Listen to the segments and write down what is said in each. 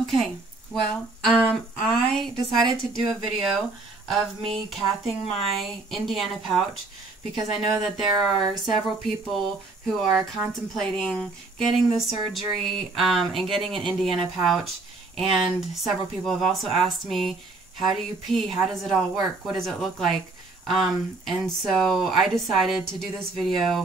Okay, well, um, I decided to do a video of me cathing my Indiana pouch because I know that there are several people who are contemplating getting the surgery um, and getting an Indiana pouch. And several people have also asked me how do you pee? How does it all work? What does it look like? Um, and so I decided to do this video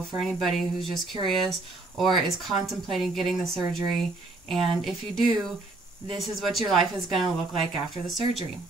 for anybody who's just curious or is contemplating getting the surgery. And if you do this is what your life is going to look like after the surgery.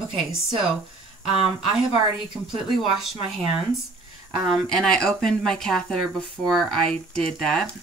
Okay, so um, I have already completely washed my hands um, and I opened my catheter before I did that.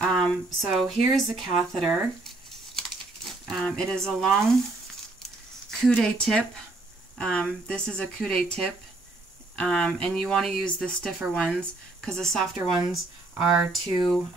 Um, so here's the catheter. Um, it is a long Coude tip. Um, this is a Coude tip um, and you want to use the stiffer ones because the softer ones are too,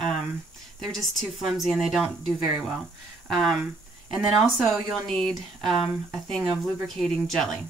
they're just too flimsy and they don't do very well. Um, and then also you'll need um, a thing of lubricating jelly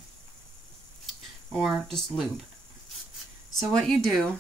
or just lube. So what you do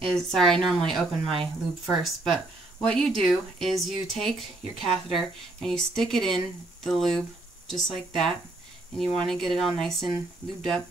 is, sorry I normally open my lube first, but what you do is you take your catheter and you stick it in the lube just like that and you want to get it all nice and lubed up.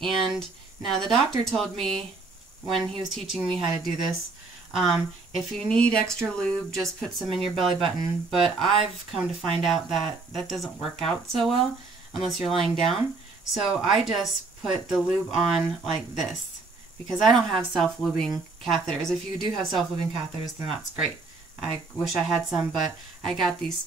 And now the doctor told me when he was teaching me how to do this um, if you need extra lube, just put some in your belly button. But I've come to find out that that doesn't work out so well unless you're lying down. So I just put the lube on like this because I don't have self-lubing catheters. If you do have self-lubing catheters, then that's great. I wish I had some, but I got these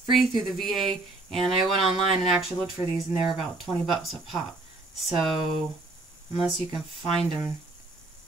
free through the VA, and I went online and actually looked for these, and they're about 20 bucks a pop. So unless you can find them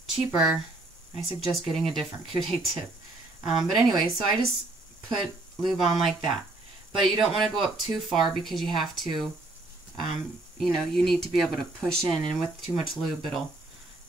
cheaper, I suggest getting a different Coude tip. Um, but anyway, so I just put lube on like that. But you don't want to go up too far because you have to, um, you know, you need to be able to push in and with too much lube it'll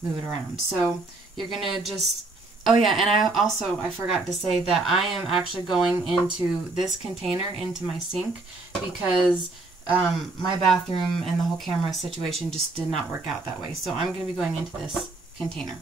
move it around. So you're going to just, oh yeah, and I also, I forgot to say that I am actually going into this container into my sink because um, my bathroom and the whole camera situation just did not work out that way. So I'm going to be going into this container.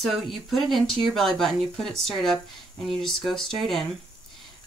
So you put it into your belly button, you put it straight up, and you just go straight in.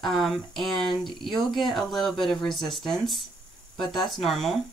Um, and you'll get a little bit of resistance, but that's normal.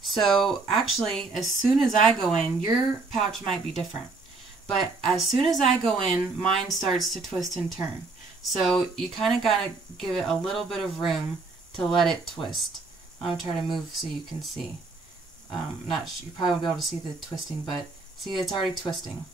So actually, as soon as I go in, your pouch might be different. But as soon as I go in, mine starts to twist and turn. So you kind of got to give it a little bit of room to let it twist. I'll try to move so you can see. Um, not you probably won't be able to see the twisting, but see it's already twisting.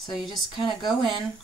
So you just kind of go in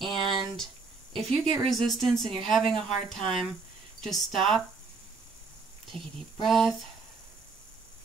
and if you get resistance and you're having a hard time, just stop, take a deep breath,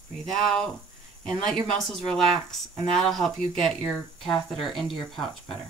breathe out, and let your muscles relax, and that'll help you get your catheter into your pouch better.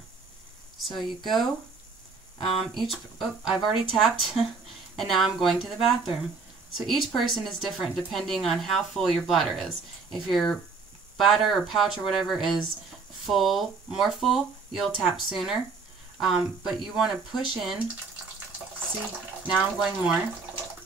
So you go, um, each, oh, I've already tapped, and now I'm going to the bathroom. So each person is different depending on how full your bladder is. If your bladder or pouch or whatever is full, more full, you'll tap sooner. Um, but you want to push in. See, now I'm going more.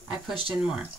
I pushed in more.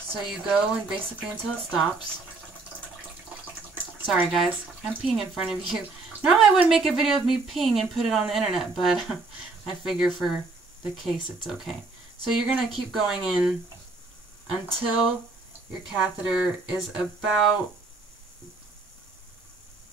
So you go and basically until it stops. Sorry guys, I'm peeing in front of you. Normally I would make a video of me peeing and put it on the internet, but I figure for the case it's okay. So you're going to keep going in until your catheter is about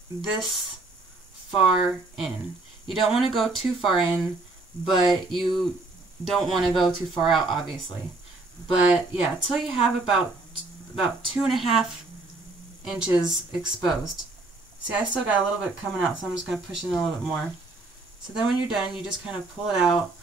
this far in. You don't want to go too far in, but you don't want to go too far out, obviously. But yeah, until you have about about two and a half inches exposed. See, I still got a little bit coming out, so I'm just going to push in a little bit more. So then when you're done, you just kind of pull it out.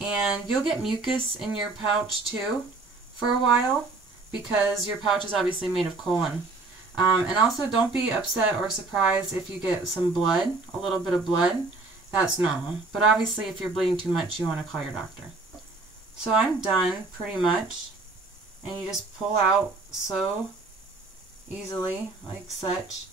And you'll get mucus in your pouch too for a while because your pouch is obviously made of colon. Um, and also don't be upset or surprised if you get some blood, a little bit of blood. That's normal. But obviously if you're bleeding too much, you want to call your doctor. So I'm done pretty much. And you just pull out so easily, like such,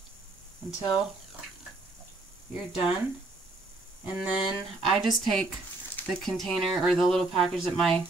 until you're done. And then I just take the container or the little package that my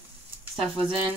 stuff was in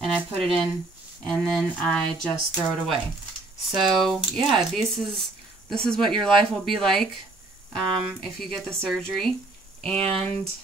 and I put it in and then I just throw it away. So yeah, this is this is what your life will be like um, if you get the surgery. And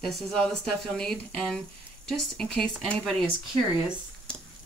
this is all the stuff you'll need. And just in case anybody is curious,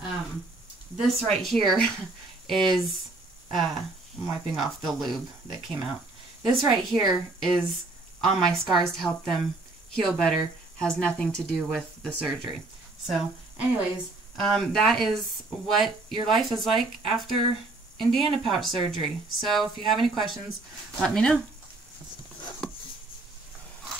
um, this right here is, uh, I'm wiping off the lube that came out. This right here is on my scars to help them heal better. Has nothing to do with the surgery. So anyways, um, that is what your life is like after Indiana pouch surgery. So if you have any questions, let me know.